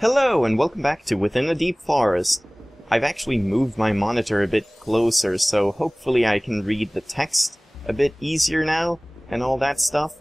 Hello and welcome back to Within a Deep Forest. I've actually moved my monitor a bit closer, so hopefully I can read the text a bit easier now, and all that stuff.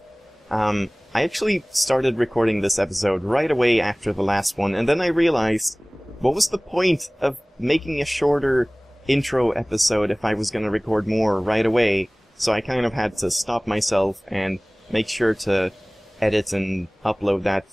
Um, I actually started recording this episode right away after the last one, and then I realized, what was the point of making a shorter intro episode if I was gonna record more right away? So I kind of had to stop myself and make sure to edit and upload that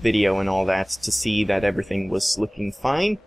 video and all that to see that everything was looking fine.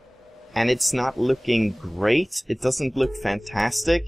And it's not looking great. It doesn't look fantastic.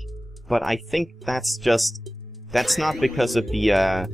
But I think that's just... That's not because of the, uh...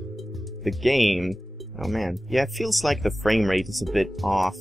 The game. Oh man. Yeah, it feels like the frame rate is a bit off.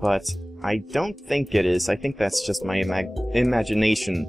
But I don't think it is. I think that's just my imag imagination.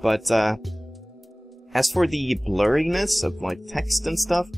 But, uh... As for the blurriness of, like, text and stuff,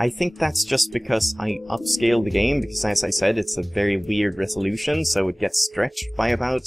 I think that's just because I upscaled the game, because as I said, it's a very weird resolution, so it gets stretched by about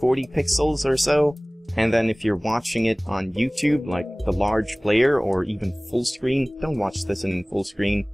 40 pixels or so. And then if you're watching it on YouTube, like the large player, or even full screen, don't watch this in full screen,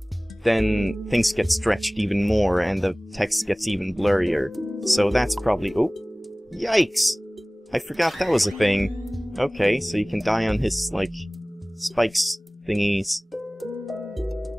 then things get stretched even more and the text gets even blurrier. So that's probably- oh, yikes! I forgot that was a thing. Okay, so you can die on his, like, spikes thingies.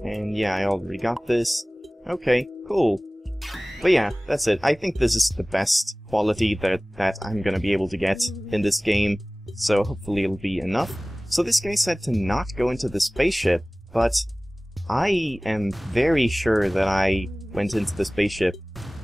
And yeah, I already got this. Okay, cool. But yeah, that's it. I think this is the best quality that, that I'm gonna be able to get in this game, so hopefully it'll be enough. So this guy said to not go into the spaceship, but I am very sure that I went into the spaceship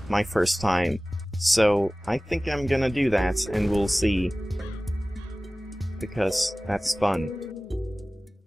my first time, so I think I'm gonna do that, and we'll see. Because that's fun.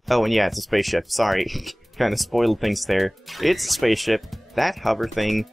Oh, and yeah, it's a spaceship, sorry. kind of spoiled things there. It's a spaceship. That hover thing.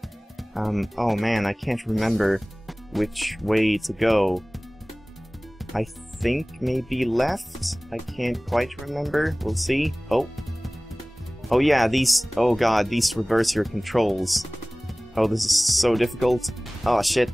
Um, oh man, I can't remember which way to go. I think maybe left? I can't quite remember. We'll see. Oh. Oh yeah, these... Oh god, these reverse your controls. Oh, this is so difficult. Oh shit.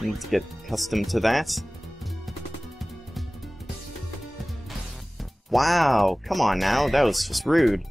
Need to get accustomed to that. Wow, come on now, that was just rude.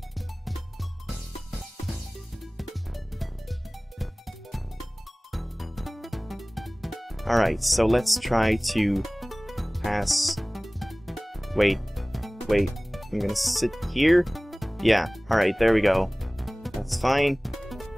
Alright, so let's try to pass... Wait, wait, I'm gonna sit here? Yeah, alright, there we go. That's fine.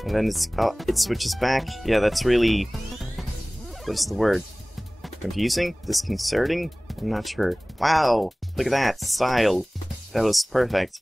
And then it's, oh, it switches back. Yeah, that's really... What's the word? Confusing? Disconcerting? I'm not sure. Wow! Look at that! Style! That was perfect.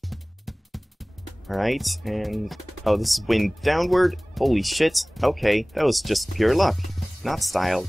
Alright, and... Oh, this is wind downward? Holy shit! Okay, that was just pure luck. Not style.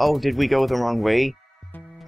Oh, did we go the wrong way?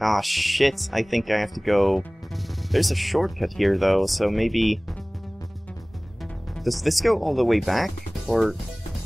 Ah, shit. I think I have to go... There's a shortcut here, though, so maybe... Does this go all the way back? Or...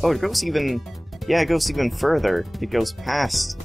Oh, it goes even... Yeah, it goes even further. It goes past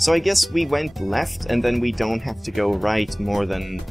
so I guess we went left, and then we don't have to go right more than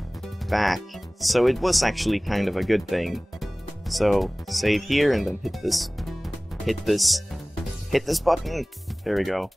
back. So it was actually kind of a good thing. So, save here, and then hit this... Hit this... Hit this button! There we go.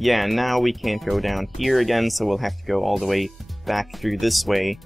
Yeah, now we can't go down here again, so we'll have to go all the way back through this way.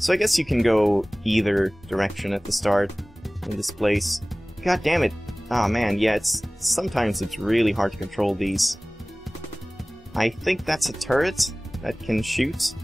So I guess you can go either direction at the start in this place. God damn it, Oh man, yeah, it's sometimes it's really hard to control these. I think that's a turret that can shoot,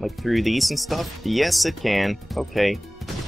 like through these and stuff. Yes, it can. Okay.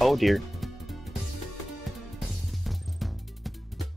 Oh dear.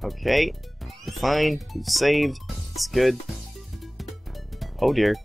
Okay. Fine. We've saved. It's good. Oh dear.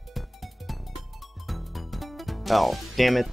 Oh, damn it.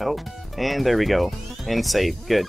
Oh, and there we go. And save. Good.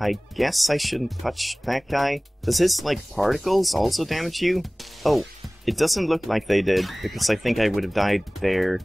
I guess I shouldn't touch that guy. Does his, like, particles also damage you? Oh, it doesn't look like they did, because I think I would have died there.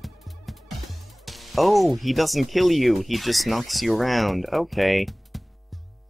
Oh, he doesn't kill you, he just knocks you around. Okay.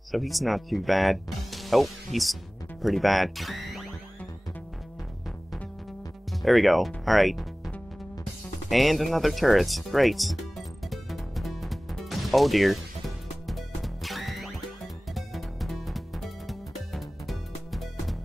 So he's not too bad. Oh, he's pretty bad. There we go. Alright. And another turret. Great. Oh dear.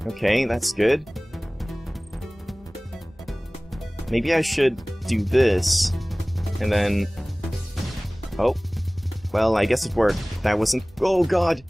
Okay, that's good. Maybe I should do this, and then... Oh. Well, I guess it worked. That wasn't... Oh god!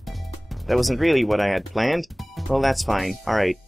That wasn't really what I had planned. Well, that's fine. Alright.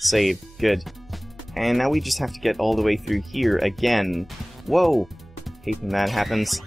Save. Good. And now we just have to get all the way through here again. Whoa! Hate when that happens.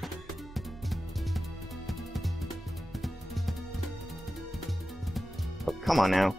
Oh, come on now.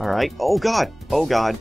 Alright. Oh god! Oh god.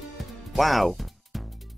Wow.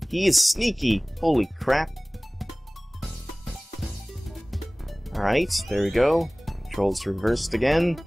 He is sneaky! Holy crap. Alright, there we go. Controls reversed again.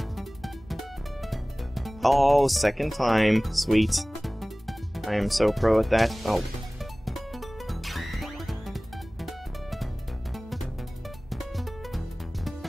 Oh, second time. Sweet. I am so pro at that. Oh.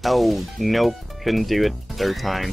Oh, nope. Couldn't do it third time.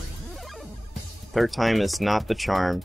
Third time is not the charm.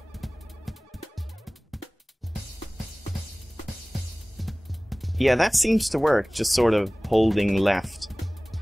Yeah, that seems to work, just sort of holding left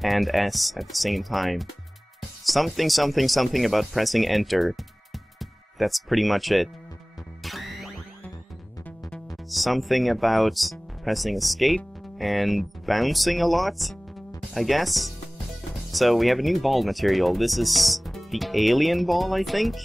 and S at the same time. Something something something about pressing enter. That's pretty much it. Something about pressing escape and bouncing a lot, I guess? So we have a new ball material. This is the alien ball, I think?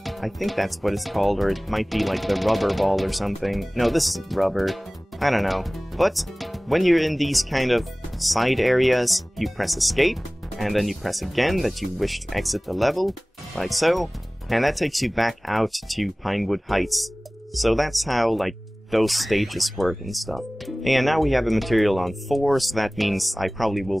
I think that's what it's called, or it might be like the rubber ball or something. No, this is rubber. I don't know. But when you're in these kind of side areas, you press escape, and then you press again that you wish to exit the level, like so, and that takes you back out to Pinewood Heights. So that's how, like, those stages work and stuff. And now we have a material on 4, so that means I probably will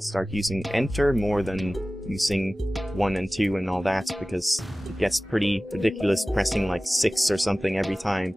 start using Enter more than using 1 and 2 and all that, because it gets pretty ridiculous pressing like 6 or something every time.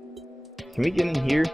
Can we get in here?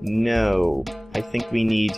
No. I think we need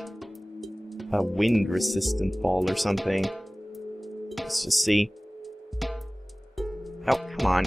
a wind-resistant ball or something. Let's just see. Oh, come on.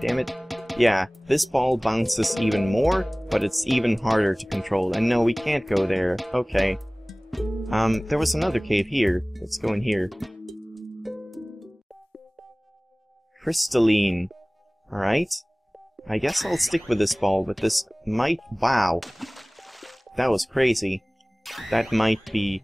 Damn it. Yeah, this ball bounces even more, but it's even harder to control. And no, we can't go there. Okay. Um, there was another cave here. Let's go in here. Crystalline. Alright. I guess I'll stick with this ball, but this might... Wow. That was crazy. That might be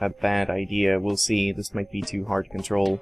a bad idea. We'll see. This might be too hard to control.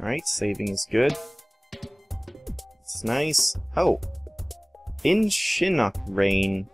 Alright, saving is good. It's nice. Oh! In Chinook Rain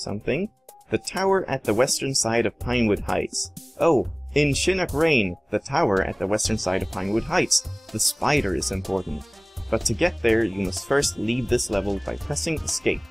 something. The tower at the western side of Pinewood Heights. Oh, in Chinook Rain, the tower at the western side of Pinewood Heights. The spider is important. But to get there, you must first leave this level by pressing escape.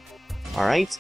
Alright?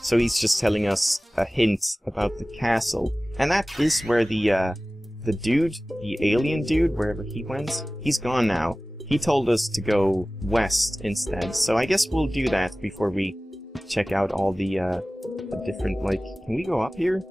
So he's just telling us a hint about the castle. And that is where the, uh, the dude, the alien dude, wherever he went, he's gone now. He told us to go west instead, so I guess we'll do that before we check out all the, uh, the different, like, can we go up here?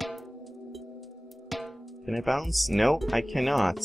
Can I bounce? No, I cannot.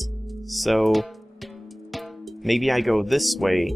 So, maybe I go this way,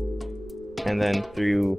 and then through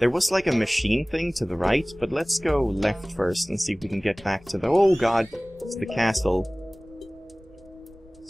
there was like a machine thing to the right, but let's go left first and see if we can get back to the- oh god! To the castle.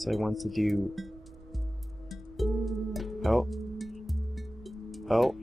So I want to do... Oh. Oh.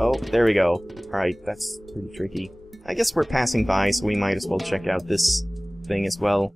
Oh, there we go. Alright, that's pretty tricky. I guess we're passing by, so we might as well check out this thing as well.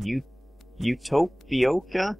U Utopioca?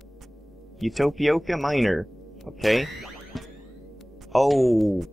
Utopioca Minor. Okay. Oh,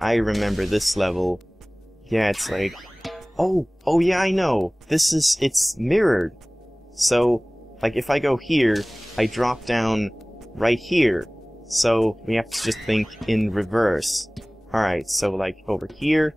I remember this level. Yeah, it's like, oh, oh yeah, I know. This is, it's mirrored. So, like, if I go here, I drop down right here. So, we have to just think in reverse. Alright, so like, over here.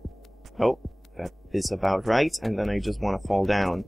Oh, that is about right. And then I just want to fall down.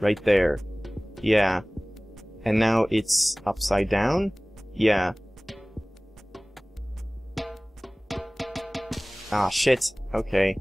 Right there. Yeah. And now it's upside down? Yeah. Ah, shit. Okay.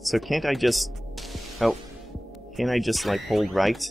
So can't I just... Oh. Can't I just, like, hold right?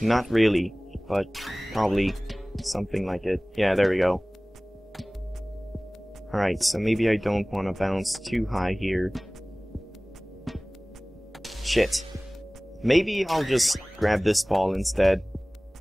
Not really, but probably something like it. Yeah, there we go. Alright, so maybe I don't want to bounce too high here. Shit. Maybe I'll just grab this ball instead,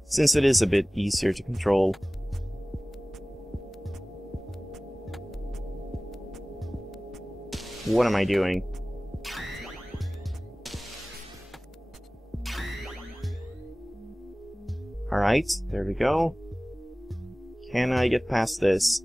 since it is a bit easier to control. What am I doing? Alright, there we go. Can I get past this?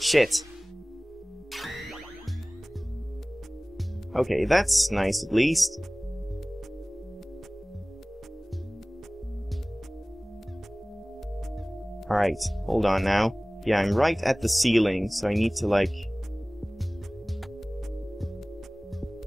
Shit. Okay, that's nice at least. Alright, hold on now. Yeah, I'm right at the ceiling, so I need to, like...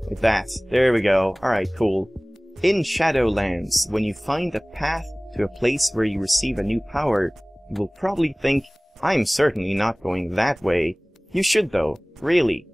With that. There we go. Alright, cool. In Shadowlands, when you find a path to a place where you receive a new power, you will probably think, I'm certainly not going that way. You should though, really.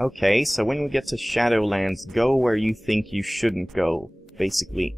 Okay, so when we get to Shadowlands, go where you think you shouldn't go, basically.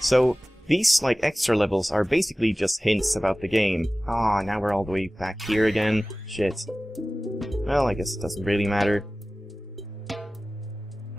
So, these, like, extra levels are basically just hints about the game. Ah, oh, now we're all the way back here again. Shit. Well, I guess it doesn't really matter.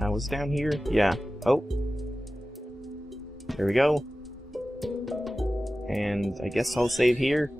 I was down here? Yeah. Oh. There we go. And I guess I'll save here.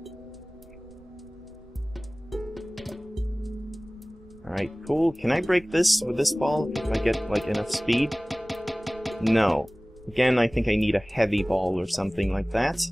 Alright, cool. Can I break this with this ball if I get, like, enough speed? No. Again, I think I need a heavy ball or something like that.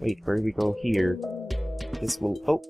Wait, where do we go here? This will... Oh!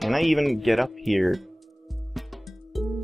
Can I even get up here?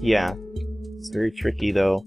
Yeah. It's very tricky, though.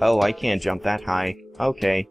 Oh, I can't jump that high. Okay.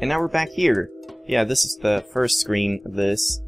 And now we're back here. Yeah, this is the first screen of this.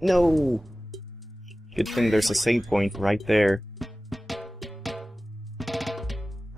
No! Good thing there's a save point right there.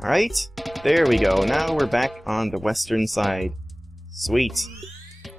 Alright, there we go. Now we're back on the western side. Sweet.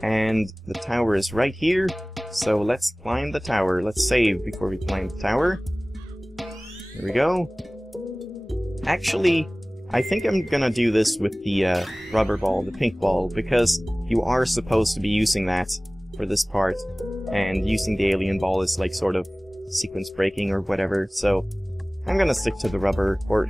And the tower is right here, so let's climb the tower. Let's save before we climb the tower. There we go. Actually, I think I'm gonna do this with the uh, rubber ball, the pink ball, because you are supposed to be using that for this part and using the alien ball is like sort of sequence breaking or whatever, so I'm gonna stick to the rubber, or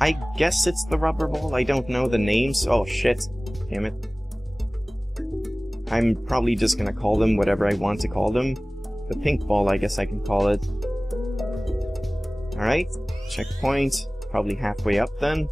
I guess it's the rubber ball, I don't know the names. Oh shit, damn it. I'm probably just gonna call them whatever I want to call them. The pink ball, I guess I can call it. Alright, checkpoint, probably halfway up then.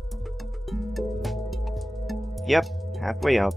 Yep, halfway up.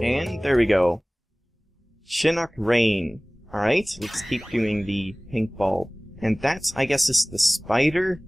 And there we go. Chinook Rain. Alright, let's keep doing the pink ball. And that's, I guess, is the spider?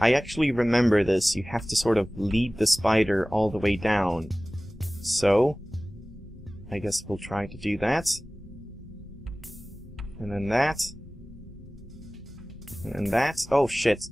I actually remember this. You have to sort of lead the spider all the way down. So, I guess we'll try to do that. And then that. And then that. Oh, shit.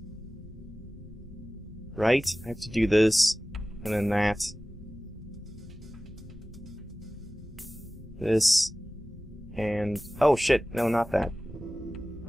Right, I have to do this. And then that. This. And... Oh, shit. No, not that.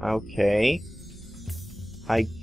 Okay.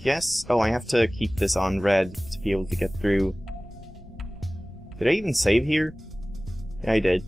Guess... Oh, I have to keep this on red to be able to get through. Did I even save here? Yeah, I did.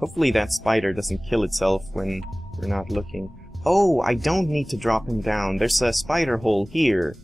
Hopefully that spider doesn't kill itself when we're not looking. Oh, I don't need to drop him down. There's a spider hole here.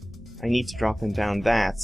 I need to drop him down that.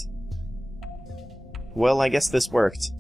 Well, I guess this worked.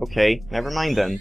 Okay, never mind then.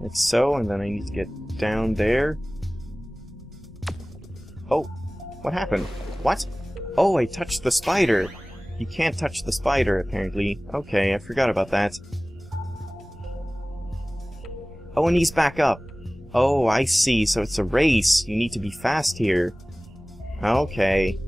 Like so, and then I need to get down there. Oh, what happened? What? Oh, I touched the spider! You can't touch the spider, apparently. Okay, I forgot about that. Oh, and he's back up. Oh, I see. So it's a race. You need to be fast here. Okay.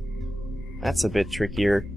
That's a bit trickier.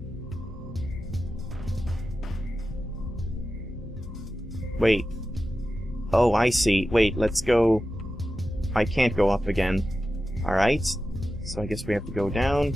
Wait, Oh, I see. Wait, let's go... I can't go up again. Alright. So I guess we have to go down.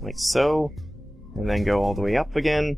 Like so. And then go all the way up again.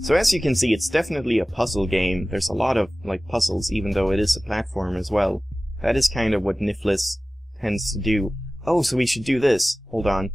So as you can see, it's definitely a puzzle game. There's a lot of, like, puzzles, even though it is a platform as well. That is kind of what Nifflas tends to do. Oh, so we should do this. Hold on.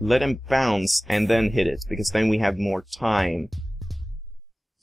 Let him bounce, and then hit it, because then we have more time.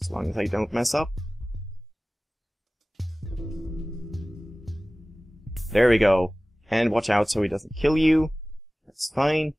As long as I don't mess up. There we go. And watch out so he doesn't kill you. That's fine.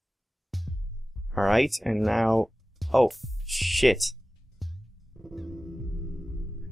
Alright, and now... Oh, shit.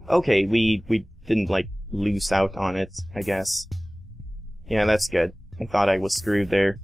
Okay, we, we didn't, like, lose out on it, I guess. Yeah, that's good. I thought I was screwed there.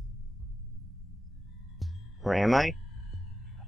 Or am I?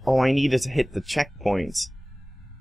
Oh, I needed to hit the checkpoint.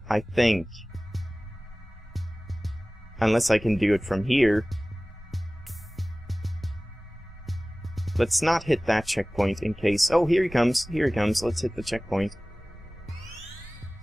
I think. Unless I can do it from here. Let's not hit that checkpoint in case... Oh, here he comes. Here he comes. Let's hit the checkpoint.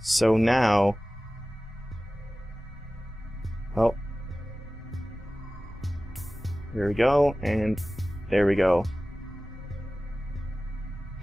So now... Oh. There we go, and there we go.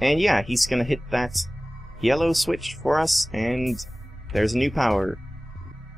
And yeah, he's gonna hit that yellow switch for us, and there's a new power.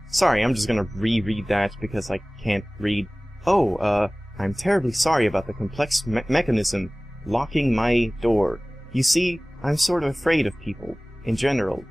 Sorry, I'm just gonna reread that because I can't read. Oh, uh, I'm terribly sorry about the complex me mechanism locking my door. You see, I'm sort of afraid of people, in general.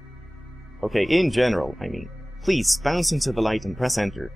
Okay, in general, I mean. Please, bounce into the light and press enter.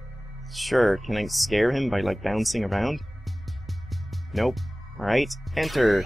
Sure, can I scare him by, like, bouncing around? Nope. Alright, enter.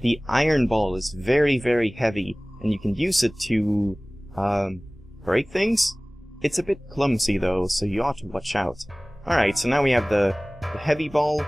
The iron ball is very, very heavy, and you can use it to, um, break things? It's a bit clumsy, though, so you ought to watch out. Alright, so now we have the the heavy ball,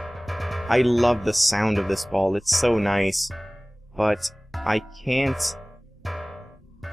I love the sound of this ball, it's so nice. But I can't...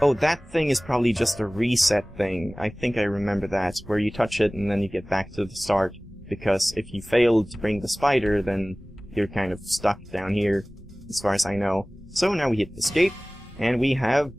Oh, that thing is probably just a reset thing. I think I remember that, where you touch it and then you get back to the start. Because if you fail to bring the spider, then you're kind of stuck down here, as far as I know. So now we hit escape, and we have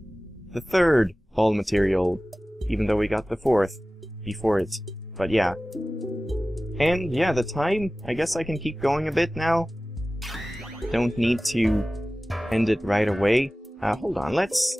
the third ball material, even though we got the fourth before it. But yeah, and yeah, the time, I guess I can keep going a bit now. Don't need to end it right away. Uh, hold on, let's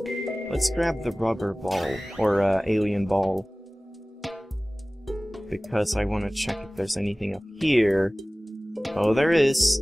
let's grab the rubber ball, or uh, alien ball. Because I want to check if there's anything up here. Oh, there is.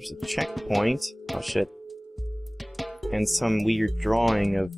There's a checkpoint. Oh shit. And some weird drawing of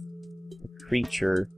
a creature.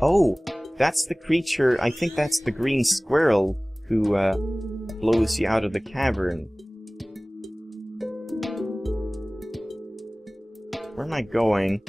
Oh! That's the creature, I think that's the green squirrel who, uh, blows you out of the cavern. Where am I going?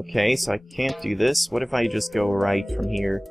Okay, so I can't do this. What if I just go right from here?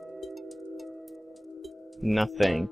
Nothing.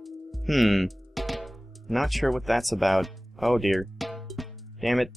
Hmm. Not sure what that's about. Oh dear. Damn it.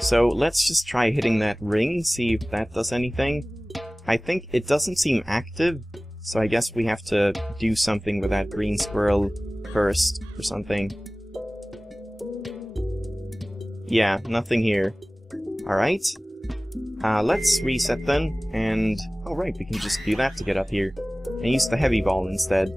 So let's just try hitting that ring, see if that does anything. I think it doesn't seem active, so I guess we have to do something with that green squirrel first, or something. Yeah, nothing here. Alright. Uh, let's reset then, and... Oh right, we can just do that to get up here. And use the heavy ball instead.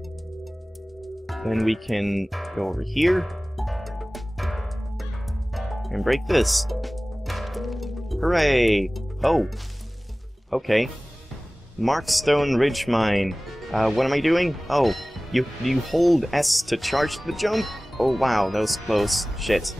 Then we can go over here. And break this. Hooray! Oh. Okay. Markstone Ridge Mine. Uh, what am I doing? Oh, you you hold S to charge the jump? Oh wow, that was close. Shit.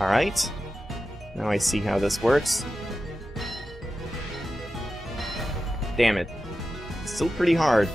Alright. Now I see how this works. Damn it. Still pretty hard.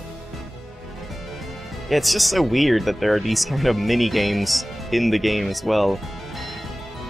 Yeah, it's just so weird that there are these kind of mini-games in the game as well.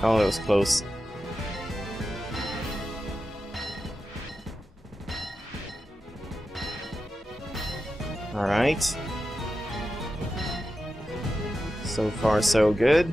Oh, that was close. Alright. So far, so good.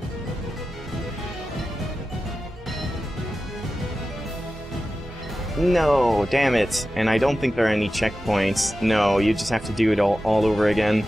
No, damn it. And I don't think there are any checkpoints. No, you just have to do it all, all over again.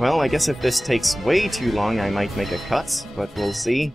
Well, I guess if this takes way too long, I might make a cut, but we'll see.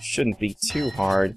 Shouldn't be too hard.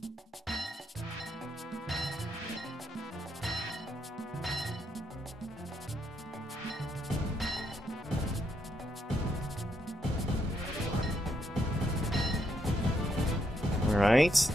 Alright,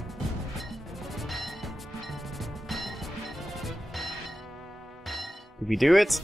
Did we do it?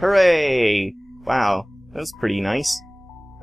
Hooray! Wow, that was pretty nice.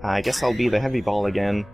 I guess I'll be the heavy ball again,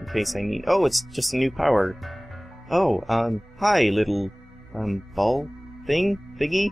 in case I need- Oh, it's just a new power. Oh, um, hi, little, um, ball thing? Thingy?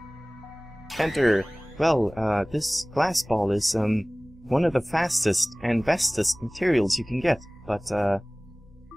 Enter. Well, uh, this glass ball is, um, one of the fastest and bestest materials you can get, but, uh,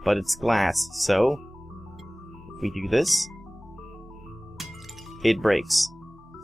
but it's glass, so, if we do this, it breaks.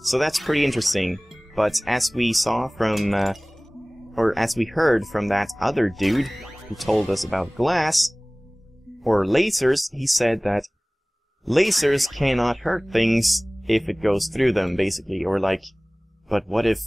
So that's pretty interesting, but as we saw from, uh, or as we heard from that other dude who told us about glass, or lasers, he said that lasers cannot hurt things if it goes through them, basically, or like, but what if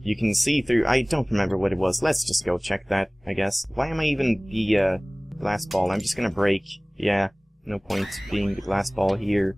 you can see through, I don't remember what it was, let's just go check that, I guess. Why am I even the, uh, glass ball? I'm just gonna break, yeah, no point being the glass ball here.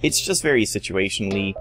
It's just very situationally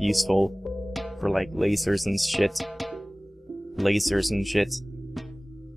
useful for, like, lasers and shit. Lasers and shit.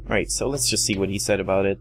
Right, so let's just see what he said about it.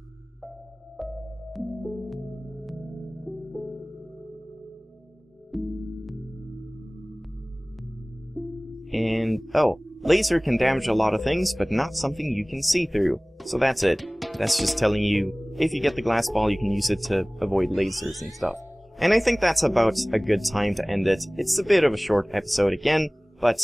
And, oh, laser can damage a lot of things, but not something you can see through. So that's it. That's just telling you, if you get the glass ball, you can use it to avoid lasers and stuff. And I think that's about a good time to end it. It's a bit of a short episode again, but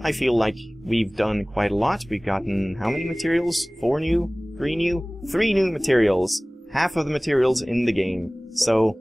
I feel like we've done quite a lot. We've gotten how many materials? Four new? Three new? Three new materials. Half of the materials in the game. So,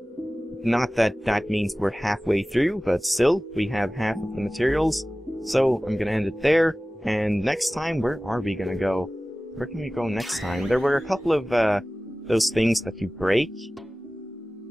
not that that means we're halfway through, but still, we have half of the materials. So, I'm gonna end it there, and next time, where are we gonna go? Where can we go next time? There were a couple of, uh, those things that you break,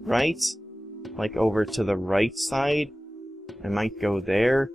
right? Like over to the right side. I might go there.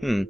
Hmm.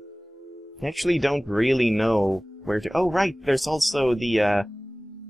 I actually don't really know where to- oh right, there's also the, uh,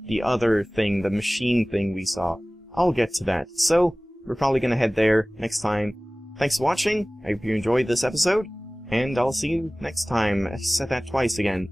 the other thing, the machine thing we saw. I'll get to that. So, we're probably gonna head there next time. Thanks for watching, I hope you enjoyed this episode, and I'll see you next time. I said that twice again.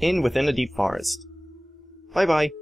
In Within a Deep Forest. Bye bye.